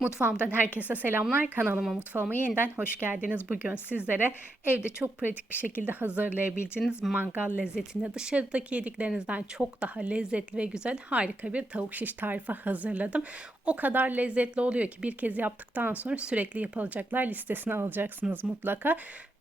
Mutfağımdan herkese selamlar. Kanalıma mutfağıma yeniden hoş geldiniz. Bugün sizlere evde çok pratik bir şekilde hazırlayabileceğiniz mangal lezzetinde dışarıdaki yediklerinizden çok daha lezzetli ve güzel harika bir tavuk şiş tarifi hazırladım. O kadar lezzetli oluyor ki bir kez yaptıktan sonra sürekli yapılacaklar listesine alacaksınız mutlaka.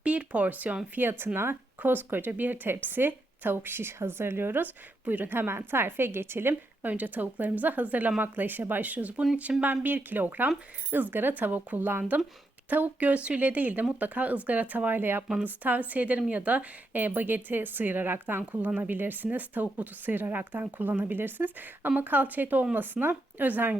Bir porsiyon fiyatına koskoca bir tepsi tavuk şiş hazırlıyoruz. Buyurun hemen tarife geçelim. Önce tavuklarımızı hazırlamakla işe başlıyoruz. Bunun için ben 1 kilogram ızgara tavuk kullandım. Tavuk göğsüyle değil de mutlaka ızgara tavayla yapmanızı tavsiye ederim ya da e, bageti sıyıraraktan kullanabilirsiniz. Tavuk butu sıyıraraktan kullanabilirsiniz. Ama kalça olmasına özen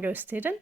gösterin.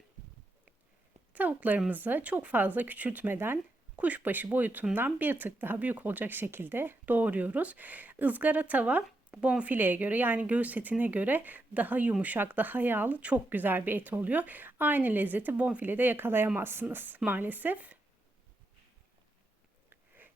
Tavuklarımızı çok fazla küçültmeden kuşbaşı boyutundan bir tık daha büyük olacak şekilde doğruyoruz. Izgara tava bonfileye göre yani göğüs etine göre daha yumuşak, daha yağlı, çok güzel bir et oluyor. Aynı lezzeti bonfilede yakalayamazsınız maalesef.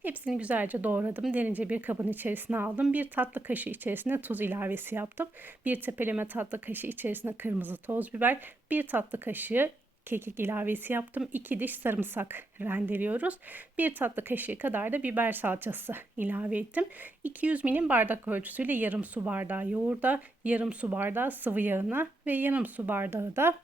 Hepsini güzelce doğradım. Derince bir kabın içerisine aldım. Bir tatlı kaşığı içerisine tuz ilavesi yaptım. Bir tepeleme tatlı kaşığı içerisine kırmızı toz biber. Bir tatlı kaşığı kekik ilavesi yaptım. 2 diş sarımsak rendeliyoruz. 1 tatlı kaşığı kadar da biber salçası ilave ettim. 200 milim bardak ölçüsüyle yarım su bardağı yoğurda, yarım su bardağı sıvı yağına ve yarım su bardağı da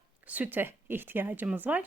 süte ihtiyacımız var.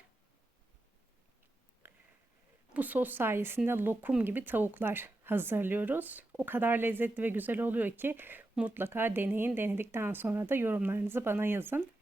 Bu sos sayesinde lokum gibi tavuklar hazırlıyoruz. O kadar lezzetli ve güzel oluyor ki mutlaka deneyin. Denedikten sonra da yorumlarınızı bana yazın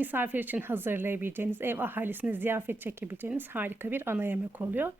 misafir için hazırlayabileceğiniz, ev ahalisine ziyafet çekebileceğiniz harika bir ana yemek oluyor.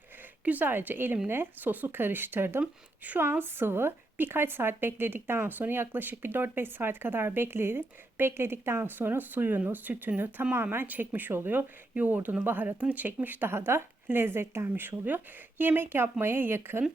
Güzelce elimle sosu karıştırdım. Şu an sıvı. Birkaç saat bekledikten sonra yaklaşık bir 4-5 saat kadar bekleyin. Bekledikten sonra suyunu, sütünü tamamen çekmiş oluyor. Yoğurdunu, baharatını çekmiş daha da lezzetlenmiş oluyor. Yemek yapmaya yakın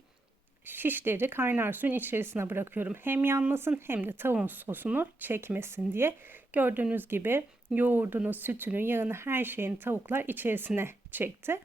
şişleri kaynar suyun içerisine bırakıyorum. Hem yanmasın hem de tavuğun sosunu çekmesin diye. Gördüğünüz gibi yoğurdunu, sütünü, yağını her şeyin tavuklar içerisine çekti.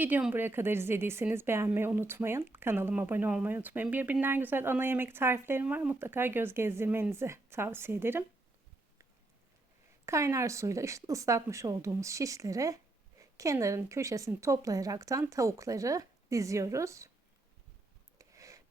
Videomu buraya kadar izlediyseniz beğenmeyi unutmayın. Kanalıma abone olmayı unutmayın. Birbirinden güzel ana yemek tariflerim var. Mutlaka göz gezdirmenizi tavsiye ederim. Kaynar suyla ıslatmış olduğumuz şişlere kenarın köşesini toplayaraktan tavukları diziyoruz.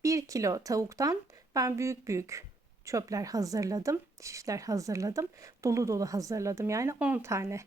1 kilo tavuktan ben büyük büyük çöpler hazırladım. Şişler hazırladım. Dolu dolu hazırladım. Yani 10 tane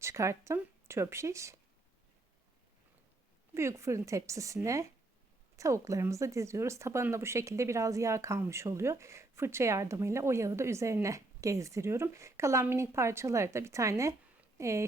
çıkarttım çöp şiş. Büyük fırın tepsisine tavuklarımızı diziyoruz. Tabanına bu şekilde biraz yağ kalmış oluyor. Fırça yardımıyla o yağı da üzerine gezdiriyorum. Kalan minik parçaları da bir tane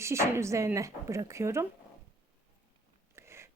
şişin üzerine bırakıyorum.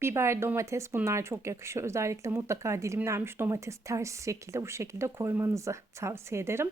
Biber, domates bunlar çok yakışıyor. Özellikle mutlaka dilimlenmiş domates ters şekilde bu şekilde koymanızı tavsiye ederim.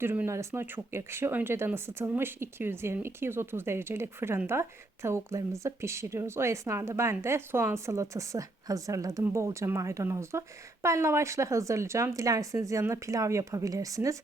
Dürümün arasına çok yakışıyor. Önceden ısıtılmış 220-230 derecelik fırında tavuklarımızı pişiriyoruz. O esnada ben de soğan salatası hazırladım. Bolca maydanozlu. Ben lavaşla hazırlayacağım. Dilerseniz yanına pilav yapabilirsiniz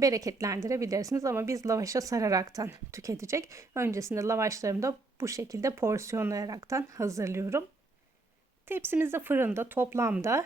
bereketlendirebilirsiniz ama biz lavaşa sararaktan tüketecek. Öncesinde lavaşlarımı da bu şekilde porsiyonlayaraktan hazırlıyorum. Tepsimizi fırında toplamda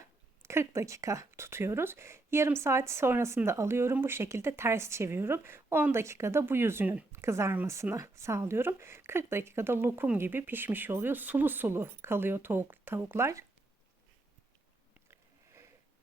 40 dakika tutuyoruz. Yarım saat sonrasında alıyorum. Bu şekilde ters çeviriyorum. 10 dakikada bu yüzünün kızarmasını sağlıyorum. 40 dakikada lokum gibi pişmiş oluyor. Sulu sulu kalıyor tavuk, tavuklar.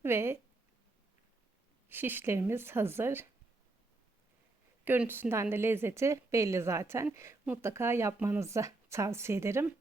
Ve şişlerimiz hazır. Görüntüsünden de lezzeti belli zaten. Mutlaka yapmanızı tavsiye ederim.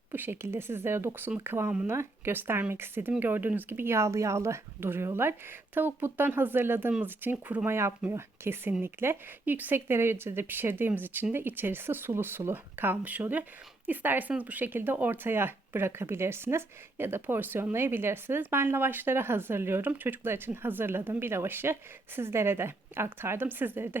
Bu şekilde sizlere dokusunu kıvamını göstermek istedim. Gördüğünüz gibi yağlı yağlı duruyorlar. Tavuk buttan hazırladığımız için kuruma yapmıyor kesinlikle. Yüksek derecede pişirdiğimiz için de içerisi sulu sulu kalmış oluyor. İsterseniz bu şekilde ortaya bırakabilirsiniz ya da porsiyonlayabilirsiniz. Ben lavaşları hazırlıyorum. Çocuklar için hazırladığım bir lavaşı sizlere de aktardım. Sizlere de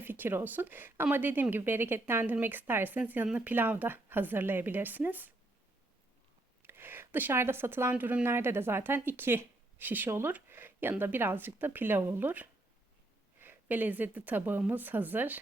fikir olsun. Ama dediğim gibi bereketlendirmek isterseniz yanına pilav da hazırlayabilirsiniz. Dışarıda satılan dürümlerde de zaten iki şişe olur. Yanında birazcık da pilav olur. Ve lezzetli tabağımız hazır.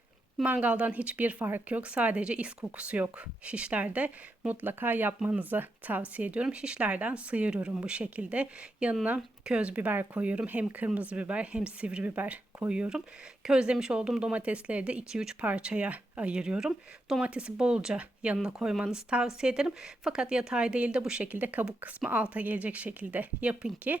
Mangaldan hiçbir fark yok. Sadece is kokusu yok şişlerde. Mutlaka yapmanızı tavsiye ediyorum. Şişlerden sıyırıyorum bu şekilde. Yanına köz biber koyuyorum. Hem kırmızı biber hem sivri biber koyuyorum. Közlemiş olduğum domatesleri de 2-3 parçaya ayırıyorum. Domatesi bolca yanına koymanızı tavsiye ederim. Fakat yatay değil de bu şekilde kabuk kısmı alta gelecek şekilde yapın ki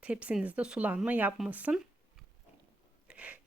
tepsinizde sulanma yapmasın.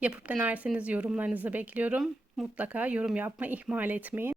Yapıp denerseniz yorumlarınızı bekliyorum. Mutlaka yorum yapma ihmal etmeyin.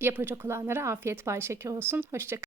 Yapacak olanlara afiyet bay şeker olsun. Hoşçakalın.